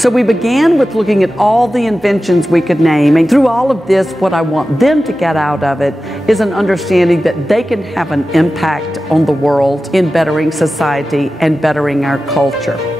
So we began with looking at all the inventions we could name. And through all of this, what I want them to get out of it is an understanding that they can have an impact on the world in bettering society and bettering our culture.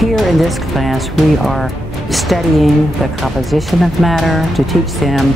Here in this class, we are studying the composition of matter to teach them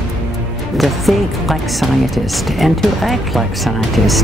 to think like scientists and to act like scientists.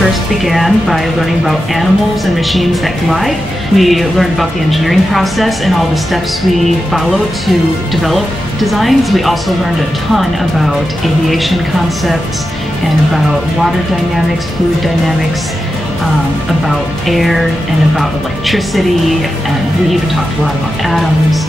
First began by learning about animals and machines that glide. We learned about the engineering process and all the steps we follow to develop designs. We also learned a ton about aviation concepts and about water dynamics, fluid dynamics, um, about air and about electricity, and we even talked a lot about atoms.